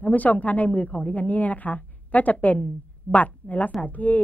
ท่านผู้ชมคะในมือของดิฉันนี่เนี่ยนะคะ ก็จะเป็นบัตรในลักษณะที่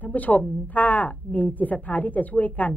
ท่านผู้ชมถ้ามีจิตศรัทธาที่จะช่วยกัน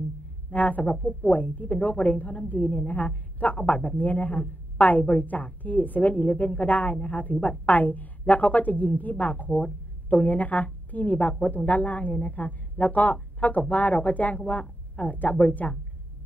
นะคะสำหรับผู้ป่วยที่เป็นโรคมะเร็งท่อน้ำดีเนี่ยนะคะก็เอาบัตรแบบนี้นะคะไปบริจาคที่7 e เ e ่ e อก็ได้นะคะถือบัตรไปแล้วเขาก็จะยิงที่บาร์โค้ดตรงนี้นะคะที่มีบาร์โค้ดตรงด้านล่างเนี่ยนะคะ แล้วก็เท่ากับว่าเราก็แจ้งเขาว่าจะบริจาค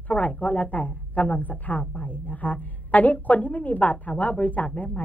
เท่าไหร่ก็แล้วแต่กำลังศรัทธาไปนะคะแต่นี้คนที่ไม่มีบัตรถามว่าบริจาคได้ไหม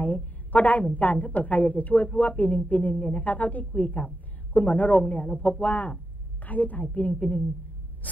ก็ได้เหมือนกัน ถ้าเผื่อใครอยากจะช่วยเพราะว่าปีหนึ่งปีหนึ่งเนี่ยนะคะเท่าที่คุยกับคุณหมอนรงค์เนี่ยเราพบว่าค่าใช้จ่ายปีหนึ่งปีหนึ่ง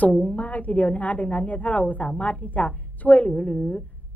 สูงมากทีเดียวนะคะดังนั้นเนี่ยถ้าเราสามารถที่จะช่วยเหลือหรือ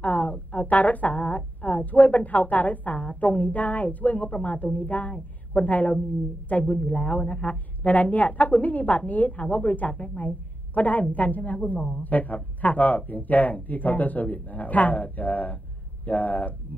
เอ่อเอ่อการรักษาเอ่อช่วยบรรเทาการรักษาตรงนี้ได้ ช่วยงบประมาณตรงนี้ได้ คนไทยเรามีใจบุญอยู่แล้วนะคะ ดังนั้นเนี่ยถ้าคุณไม่มีบัตรนี้ถามว่าบริจาคได้ไหม ก็ได้เหมือนกันใช่ไหมคะคุณหมอ ใช่ครับค่ะก็เพียงแจ้งที่แจ้งเคาน์เตอร์เซอร์วิสนะฮะค่ะว่าจะ จะ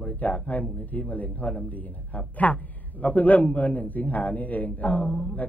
บริจาคให้มูลนิธิมะเร็งท่อน้ำดีนะครับค่ะเราเพิ่งเริ่มเมื่อหนึ่งสิงหานี่เองแต่อ๋อ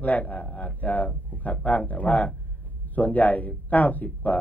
แรกๆอาอาจจะขุกขักบ้างแต่ว่าส่วนใหญ่ 90 กว่า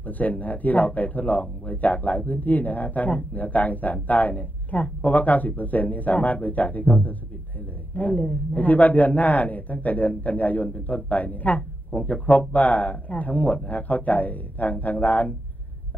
เปอร์เซ็นต์นะฮะที่ค่ะเราไปทดลองบริจาคหลายพื้นที่นะฮะทั้งค่ะเหนือกลางอีสานใต้เนี่ยค่ะเพราะว่า 90เปอร์เซ็นต์นี่สามารถบริจาคที่เคาน์เตอร์เซอร์วิสได้เลยได้เลยในนะคิดคะว่าเดือนหน้าเนี่ยตั้งแต่เดือนกันยายนเป็นต้นไปเนี่ยค่ะคงจะครบว่าค่ะทั้งหมดนะฮะเข้าใจทางทางร้าน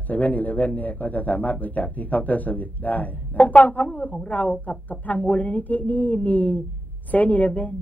เซเว่นอีเลฟเว่นเนี่ยก็จะสามารถบริจาคที่เคาน์เตอร์เซอร์วิสได้นะองค์กรความร่วมมือของเรากับกับทางมูลนิธินี่มีเซนอีเลเว่น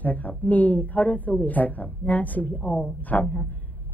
ใช่ครับ มีเคาน์เตอร์เซอร์วิสใช่ครับนะ CPO ครัใช่บไหมคะ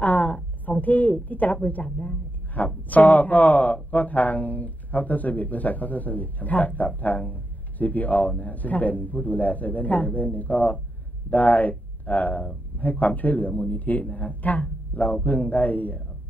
อ่าสองที่ที่จะรับบริจาคได้ครับใช่ก็ไหมคะก็ก็ทางเคาน์เตอร์เซอร์วิสบริษัทเคาน์เตอร์เซอร์วิสจำกัดค่ะกับทาง CPO นะฮะซึ่งค่ะเป็นผู้ดูแลเซเว่นอีค่ะเลฟเว่นนี่ก็ได้เอ่อให้ความช่วยเหลือมูลนิธินะฮะค่ะเราเพิ่งได้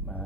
มา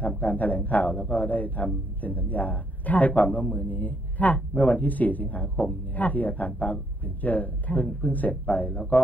ทำการแถลงข่าวแล้วก็ได้ทำเซ็นสัญญาค่ะให้ความร่วมมือนี้ค่ะเมื่อวันที่ 4 สิงหาคมเนี่ยค่ะที่อาคารปาร์คเพนเจอร์ค่ะเพิ่งเพิ่งเสร็จไปแล้วก็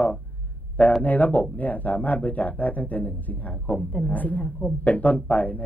แต่ในระบบเนี่ยสามารถบริจาคได้ตั้งแต่ 1 สิงหาคมแต่หนึ่งนะสิงหาคม เป็นต้นไปใน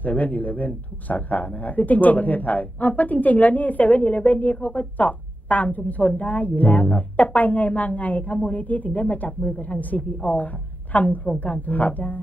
เซเว่นอีเลฟเว่นทุกสาขานะฮะคือจริงๆทั่วประเทศไทยอ๋อเพราะจริง ๆ แล้วนี่เซเว่นอีเลฟเว่นนี่เขาก็เจาะตามชุมชนได้อยู่แล้วครับแต่ไปไงมาไงคะมูลนิธิถึงได้มาจับมือกับทาง CPO ครับทำโครงการตรงครันี้บได้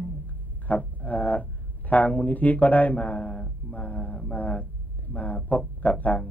ครับเอ่อ ทางมูลนิธิก็ได้มามามามาพบกับทาง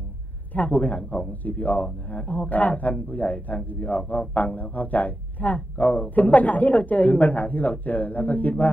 ค่ะผู้บริหารของ CPO นะฮะอ๋อก็ค่ะท่านผู้ใหญ่ทาง CPO ก็ฟังแล้วเข้าใจค่ะก็ถึงปัญหาที่เราเจออยู่ถึงปัญหาที่เราเจอ แล้วก็อืมคิดว่า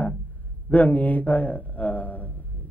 เรื่องนี้ก็เอ่อ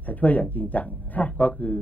จะช่วยอย่างจริงจังนะครับค่ะก็คือ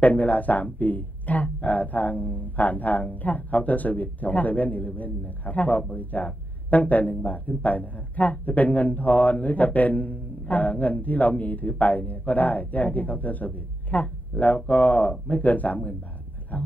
เป็นเวลา 3 ปีค่ะอ่าทางผ่านทางค่ะเคาน์เตอร์เซอร์วิสของค่ะเซเว่นอีเลฟเว่นนะครับค่ะก็บริจาคตั้งแต่ 1 บาทขึ้นไปนะฮะค่ะจะเป็นเงินทอนหรือจะเป็นค่ะ เอ่อเงินที่เรามีถือไปเนี่ยก็ได้ค่ะแจ้งที่ค่ะเคาน์เตอร์เซอร์วิสค่ะแล้วก็ไม่เกิน30,000บาทนะคอ๋รัอบ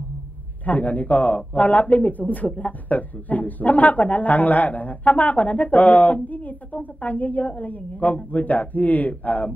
ค่ะซึ่งอันนี้ก็ก็เรารับลิมิตสูงสุดแล้วสุดๆสุดๆถ้ามากกว่านั้นล่ะครั้งละนะฮะถ้ามากกว่านั้นถ้าเกิดก็มีคนที่มีสตุ้งสตางค์เยอะๆอะไรอย่างเงี้ยก็นะคะบริจาคที่อ่า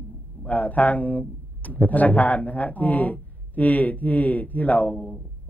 อ่าทางธนาคารนะฮะอ๋อที่ที่ที่ที่เรา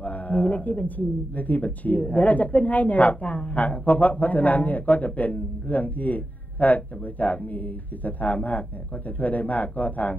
อ่ามีเลขที่บัญชี เลขที่บัญชีอยู่นฮเดี๋ยวเราจะขึ้นให้ในครายการฮะเพราะเพราะเพราะนะคะฉะนั้นเนี่ยก็จะเป็นเรื่องที่ ถ้าจะบริจาคมีจิตศรัทธามากเนี่ยก็จะช่วยได้มากก็ทาง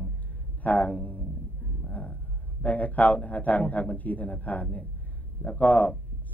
ทางแบงก์แอคเคาท์นะฮะทางทางบัญชีธนาคารเนี่ยแล้วก็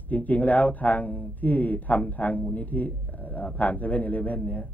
จริงๆแล้วทางที่ทำทางมูลนิธิเอ่อผ่านเซเว่นอีเลฟเว่นเนี่ย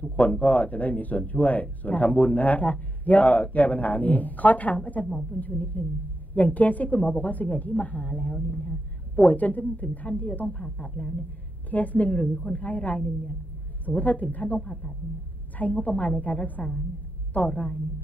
ทุกคนก็จะได้มีส่วนช่วยส่วนค่ะทำบุญนะฮะค่ะเดี๋ยวก็แก้ปัญหานี้ ขอถามอาจารย์หมอบุญชูนิดนึง อย่างเคสที่คุณหมอบอกว่าส่วนใหญ่ที่มาหาแล้วเนี่ยนะคะป่วยจนถึงถึงขั้นที่จะต้องผ่าตัดแล้วเนี่ยเคสหนึ่งหรือคนไข้รายหนึ่งเนี่ยส มมติถ้าถึงขั้นต้องผ่าตัดเนี่ยใช้งบประมาณในการรักษาเนี่ยต่อรายเนี่ย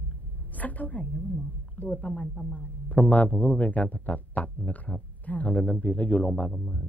สักเท่าไหร่นะคุณหมอโดยประมาณประมาณ ประมาณผมว่ามันเป็นการผ่าตัดตับนะครับค่ะทางเดินน้ำดีแล้วอยู่โรงพยาบาลประมาณ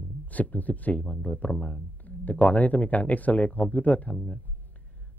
10-14 วันโดยประมาณ แต่ก่อนหน้านี้จะมีการเอ็กซเรย์คอมพิวเตอร์ทำเนี่ย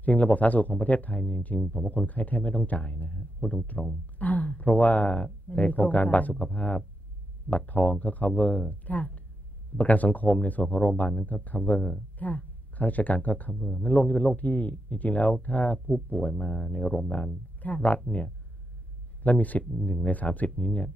จริงระบบสาธารณสุขของประเทศไทยเนี่ยจริงๆผมว่าคนไข้แทบไม่ต้องจ่ายนะฮะพูดตรงอ่าๆเพราะว่ามันมีในโครงการโครงการบัตรสุขภาพ บัตรทองก็ cover ค่ะประกันสังคมในส่วนของโรงพยาบาลนั้นก็ cover ค่ะ ข้าราชการก็ cover มันโรคนี้เป็นโรคที่จริง ๆ แล้ว ถ้าผู้ป่วยมาในโรงพยาบาลค่ะรัฐเนี่ยและมีสิทธิ์หนึ่งในสามสิทธิ์นี้เนี่ย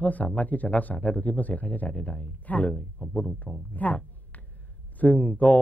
ก็สามารถที่จะรักษาได้โดยที่ไม่เสียค่าใช้จ่ายใดค่ะๆเลยผมพูดตรงๆนะคค่ะรับ ซึ่งก็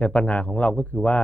ในปัญหาของเราก็คือว่า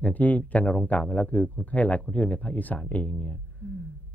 อย่างที่อาจันนรงค์กล่าวไปแล้วคือคนไข้หลายคนที่อยู่ในภาคอีสานเองเนี่ยอืมเอ่อ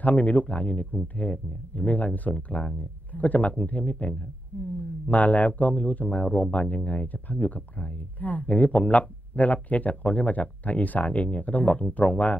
ถ้าไม่มีลูกหลานอยู่ในกรุงเทพเนี่ยหรือไม่มีใครในส่วนกลางเนี่ยค่ะก็จะมากรุงเทพไม่เป็นครับอืมมาแล้วก็ไม่รู้จะมาโรงพยาบาลยังไง จะพักอยู่กับใครค่ะอย่างที่ผมรับได้รับเคสจากคนที่มาจากทางอีสานเองเนี่ยก็ต้องค่ะบอกตรงๆว่า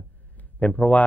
เป็นเพราะว่า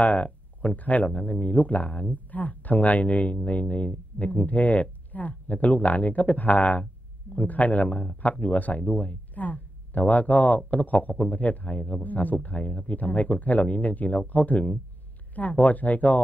คนไข้เหล่านั้นมีลูกหลานค่ะทำงานอยู่ในในในในอืมกรุงเทพค่ะแล้วก็ลูกหลานเองก็ไปพาคนไข้นั่นแหละมาพักอยู่อาศัยด้วยค่ะแต่ว่าก็ก็ต้องขอขอบคุณประเทศไทยระบบสาธารณสุขไทยนะครับที่ทำให้คนไข้เหล่านี้เนี่ยจริงๆเราเข้าถึงค่ะ เพราะว่าใช้ก็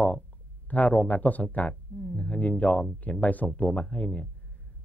ถ้าโรงพยาบาลต้นสังกัดอืมนะครับยินยอมเขียนใบส่งตัวมาให้เนี่ย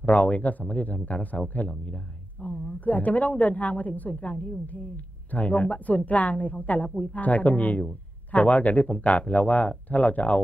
เราเองก็สามารถที่จะทำการรักษาคนไข้เหล่านี้ได้อ๋อคืออาจจะไม่ต้องเดินทางมาถึงส่วนกลางที่กรุงเทพใช่โรงพฮะยาบาลส่วนกลางในของแต่ละภูมิภาคใช่ก็ได้มีอยู่ค่ะแต่ว่าอย่างที่ผมกล่าวไปแล้วว่า ถ้าเราจะเอา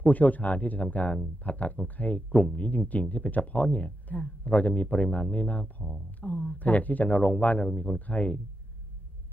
ผู้เชี่ยวชาญที่จะทำการผ่าตัดคนไข้กลุ่มนี้จริง ๆ ที่เป็นเฉพาะเนี่ยค่ะเราจะมีปริมาณไม่มากพออ๋อถ้าอย่างที่จันทรงค์ว่าเนี่ยเรามีคนไข้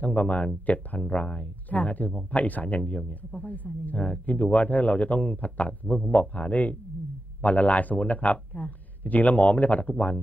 ตั้งประมาณ 7,000 รายใช่ไหมค่ะฮะที่ของภาคอีสานอย่างเดียวเนี่ยเฉพาะภาคอีสานอย่างเดีอ่ายวคิดดูว่าถ้าเราจะต้องผ่าตัดสมมติผมบอกผ่าได้อืมวันละลายสมมตินะครับค่ะจริงๆ แล้วหมอไม่ได้ผ่าตัดทุกวัน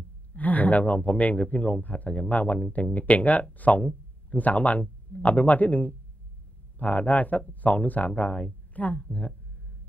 อย่างเราผมเองหรือพี่ลงผ่าตัดอย่างมากวันหนึงแต่เก่งก็สองถึงสามวันเอาเป็นว่าที่หนึ่งผ่าได้สักสองถึงสามรายค่ะนะฮะ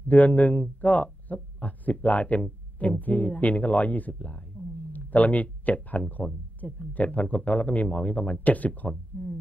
เดือนหนึ่งก็สักสิบรายเต็มเต็เต็มมที่ที่ละปีนึงก็ร้อยยี่สิบรายอืมแต่เรามีเจ็ดพันคนเจ็ดพันเจ็ดพันคนแปลว่าเราต้องมีหมอมีประมาณเจ็ดสิบคนอืม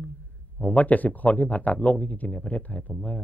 ผมว่าเจ็ดสิบคนที่ผ่าตัดโรคนี้จริงๆในประเทศไทย ผมว่า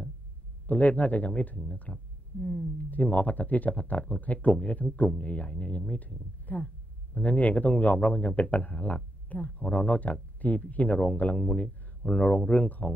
ตัวเลขน่าจะยังไม่ถึงนะครับอืมที่หมอผ่าตัดที่จะผ่าตัดคนไข้กลุ่มนี้ได้ทั้งกลุ่มใหญ่ๆเนี่ยยังไม่ถึงค่ะเพราะฉะนั้นนี่เองก็ต้องยอมรับมันยังเป็นปัญหาหลักค่ะของเรานอกจากที่พี่นรงค์กำลังมูลนิรณรงค์เรื่องของ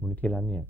มูลนิธิแล้วเนี่ย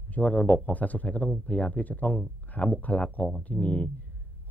ผมเชื่อว่าระบบของสาธารณสุขไทยก็ต้องพยายามที่จะต้องหาบุคลากรที่มี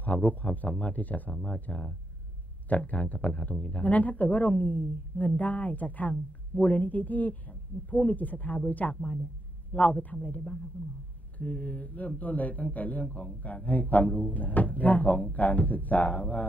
ความรู้ความสามารถที่จะสามารถจะ จัดการกับปัญหาตรงนี้ได้ดังนั้นถ้าเกิดว่าเรามีเงินได้จากทางมูลนิธิที่ผู้มีจิตศรัทธาบริจาคมาเนี่ยเราเอาไปทำอะไรได้บ้างคะคุณหมอคือเริ่มต้นเลยตั้งแต่เรื่องของการให้ความรู้นะฮะเรื่องของการศึกษาว่า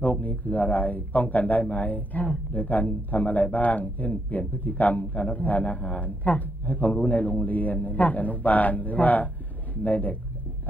โรคนี้คืออะไรป้องกันได้ไหมค่ะโดยการทำอะไรบ้าง เช่น เปลี่ยนพฤติกรรมการรับประทานอาหารค่ะให้ความรู้ในโรงเรียนในเด็กค่ะอนุบาลหรือค่ะว่าในเด็ก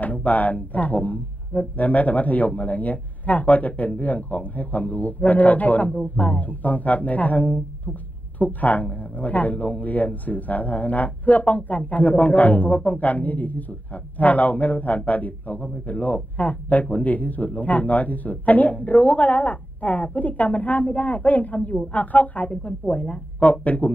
อนุบาลประค่ะถมลดและแม้แต่มัธยมอะไรเงี้ยค่ะ ก็จะเป็นเรื่องของให้ความรู้รประณรชางค์ให้ชนความรู้ไปถูกต้องครับในค่ะทั้งทุกทุกทางนะครับไม่ว่าจะค่ะเป็นโรงเรียนสื่อสาธารณะ เพื่อป้องกันการเพื่อเกิป้อดงโรกันคเพราะว่าป้องกันนี่ดีที่สุดครับ ถ้าค่ะเราไม่รับประทานปลาดิบเราก็ไม่เป็นโรคค่ะได้ผลดีที่สุดลงทุนค่ะน้อยที่สุดอันนี้รู้ก็แล้วล่ะ แต่พฤติกรรมมันห้ามไม่ได้ ก็ยังทำอยู่อ่าเข้าขายเป็นคนป่วยแล้ว ก็เป็นกลุ่ม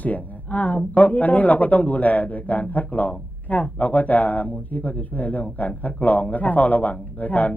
เสี่ยงนะอ่าก็อันนี้เราก็ต้องดูแลโดยการคัดกรองค่ะเราก็จะมูลที่ก็จะช่วยในเรื่องของการคัดกรองแล้วก็ค่ะเฝ้าระวัง โดยค่ะการ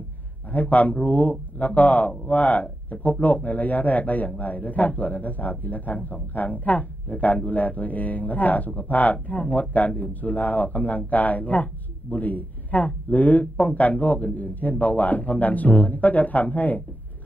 ให้ความรู้แล้วก็ว่าจะพบโรคในระยะแรกได้อย่างไร ด้วยการค่ะตรวจอันตราซาวด์ปีละครั้งสองครั้งค่ะโดยการดูแลตัวเอง รักษาค่ะสุขภาพค่ะงดการดื่มสุราออกกำลังกายลดค่ะบุหรี่ค่ะหรือป้องกันโรคอื่นๆ เช่นเบาหวานความดันสูงอืมอันนี้ก็จะทำให้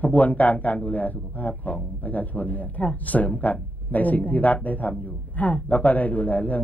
ขบวนการการดูแลสุขภาพของประชาชนเนี่ยค่ะเสริมกันในเสริมกันสิ่งที่รัฐได้ทำอยู่ค่ะแล้วก็ได้ดูแลเรื่อง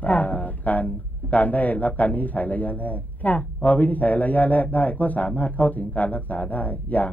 ค่ะอ่าการ การได้รับการวินิจฉัยระยะแรกค่ะพอวินิจฉัยระยะแรกได้ก็สามารถเข้าถึงการรักษาได้อย่าง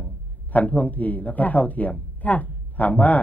ทันท่วงทีแล้วก็ค่ะเท่าเทียมค่ะ ถามว่า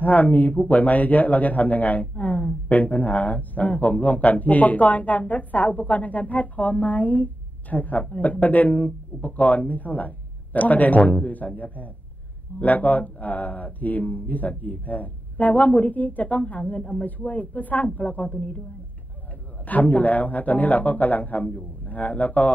ถ้ามีผู้ป่วยมาเยอะๆเราจะทำยังไงอ่าเป็นปัญหาสังคมร่วมกันอุที่ปกรณ์การรักษาอุปกรณ์ทางการแพทย์พร้อมไหมใช่ครับอะไรประทำประเด็นอุปกรณ์ไม่เท่าไหร่ แต่อ๋อประเด็นคนก็คือสัญญาแพทย์ แล้วก็อ่าทีมวิสัญญีแพทย์แปลว่ามูลนิธิจะต้องหาเงินเอามาช่วยเพื่อสร้างบุคลากรตรงนี้ด้วย ทำอยู่แล้วฮะตอนนี้อ๋อเราก็กำลังทำอยู่นะฮะแล้วก็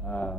เอ่อ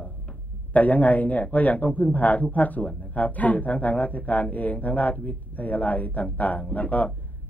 แต่ยังไงเนี่ยก็ยังต้องพึ่งพาทุกภาคส่วนนะครับค่ะคือทั้งทางราชการเองทั้งราชวิทยาลัยต่างๆ แล้วก็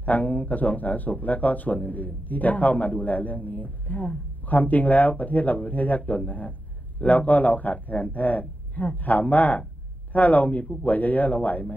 ทั้งกระทรวงสาธารณสุขและก็ส่วนอื่นๆ ที่จะเข้ามาดูแลเรื่องนี้ค่ะความจริงแล้วประเทศเราเป็นประเทศยากจนนะฮะแล้วก็เราขาดแคลนแพทย์ค่ะถามว่าถ้าเรามีผู้ป่วยเยอะๆเราไหวไหม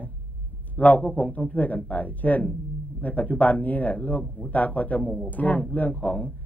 เราก็คงต้องช่วยกันไป เช่น ในปัจจุบันนี้เนี่ยเรื่องหูตาคอจมูกเรื่องเรื่องของอา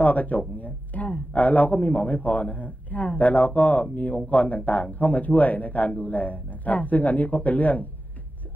ต้อกระจกเนี้ยค่ะอ่าเราก็มีหมอไม่พอนะฮะค่ะแต่เราก็มีองค์กรต่างๆ เข้ามาช่วยในการดูแลนะครับค่ะซึ่งอันนี้ก็เป็นเรื่อง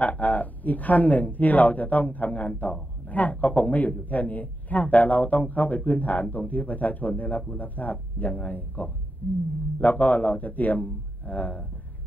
อ่าอ่าอีกขั้นหนึ่งที่ค่ะเราจะต้องทำงานต่อนะค่ะฮะก็คงไม่หยุดอยู่แค่นี้ค่ะแต่เราต้องเข้าไปพื้นฐานตรงที่ประชาชนได้รับรู้รับทราบยังไงก่อนอืมแล้วก็เราจะเตรียมเอ่อ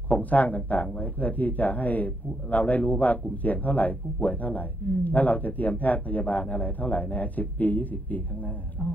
โครงสร้างต่างๆ ไว้เพื่อที่จะให้ผู้เราได้รู้ว่ากลุ่มเสี่ยงเท่าไหร่ผู้ป่วยเท่าไหร่อืมแล้วเราจะเตรียมแพทย์พยาบาลอะไรเท่าไหร่ใน10ปี20ปีข้างหน้าอ๋อ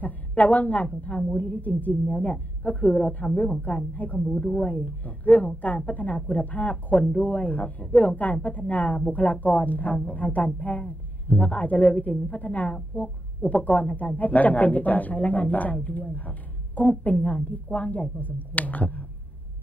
ค่ะแปลว่างานของทางมูลนิธิจริง ๆ แล้วเนี่ยก็คือเราทำเรื่องของการให้ความรู้ด้วยครับเรื่องของการพัฒนาคุณภาพคนด้วยครับผมเรื่องของการพัฒนาบุคลากรทางครับผมทางการแพทย์อืมแล้วก็อาจจะเลยไปถึงพัฒนาพวกอุปกรณ์ทางการแพทย์ที่จำเป็นจะต้องใช้และงานวิจัยด้วยครับก็เป็นงานที่กว้างใหญ่พอสมควรครับ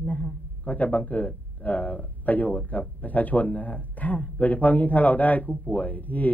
นะคะ ก็จะบังเกิดเอ่อประโยชน์กับประชาชนนะฮะค่ะโดยเฉพาะยิ่งถ้าเราได้ผู้ป่วยที่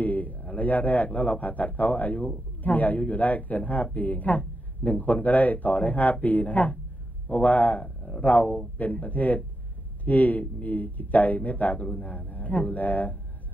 ระยะแรกแล้วเราผ่าตัดเขาอายุค่ะมีอายุอยู่ได้เกิน5ปีค่ะหนึ่งคนก็ได้ต่อได้5ปีนะค่ะฮะ เพราะว่าเราเป็นประเทศที่มีจิตใจเมตตากรุณานะฮะค่ะดูแล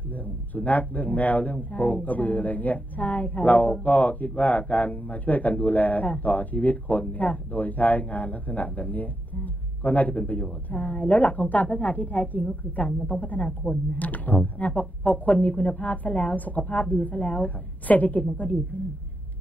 เรื่องสุนัขเรื่องแมวเรื่องโคใช่กระบือใช่อะไรเงี้ยใช่ค่ะเราแล้วก็คิดว่าการมาช่วยกันดูแลค่ะต่อชีวิตคนเนี่ยค่ะโดยใช้งานลักษณะแบบนี้ใช่ ก็น่าจะเป็นประโยชน์ ใช่ แล้วหลักของการพัฒนาที่แท้จริงก็คือการมันต้องพัฒนาคนนะคะครับนะพอพอคนมีคุณภาพซะแล้ว สุขภาพดีซะแล้วครับเศรษฐกิจมันก็ดีขึ้น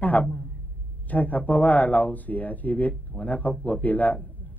ตามครับมา ใช่ครับ เพราะว่าเราเสียชีวิตหัวหน้าครอบครัวปีละ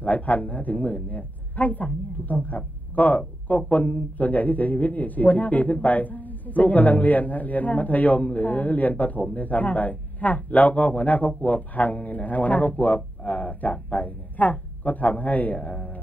หลายพันนะถึงหมื่นเนี่ยภาคอีสานเนี่ยถูกต้องครับ ก็ก็คนส่วนใหญ่ที่เสียชีวิตนี่สี่หัวหสิบน้าปีขึ้นไปใช่ใช่ลูกกำลังส่วนใหญ่เรียนฮะเรียนค่ะมัธยมหรือค่ะเรียนประถมในซ้ำไปค่ะแล้วก็หัวหน้าครอบครัวพังเนี่ยนะฮะหัวหน้าค่ะครอบครัวอ่าจากไปเนี่ยค่ะ ก็ทำให้อ่า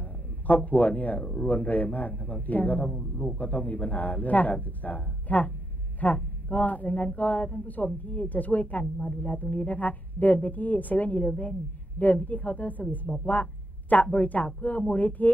ครอบครัวเนี่ยรวนเรมากนะบางทีค่ะก็ต้องลูกก็ต้องมีปัญหาเรื่องค่ะการศึกษาค่ะค่ะ ก็ดังนั้นก็ท่านผู้ชมที่จะช่วยกันมาดูแลตรงนี้นะคะ เดินไปที่7 e เ e ่ e อเดินไปที่เคาน์เตอร์สวิสบอกว่าจะบริจาคเพื่อมูลนิธิ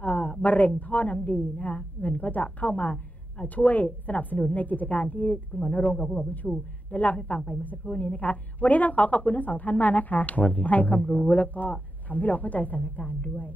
เอ่อมะเร็งท่อน้ำดีนะคะเงินก็จะเข้ามาเอ่อช่วยสนับสนุนในกิจการที่คุณหมอนรงค์กับคุณหมอบุญชูได้เล่าให้ฟังไปเมื่อสักครู่นี้นะคะ วันนี้ต้องขอขอบคุณทั้งสองท่านมากนะคะสวัสดีมาให้รับความรู้แล้วก็ ทำให้เราเข้าใจสถานการณ์ด้วย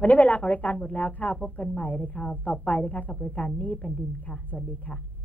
วันนี้เวลาของรายการหมดแล้วค่ะ พบกันใหม่ในคราวต่อไปนะคะกับรายการนี่แผ่นดินค่ะ สวัสดีค่ะ